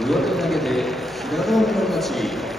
上手投げで平戸の勝ち。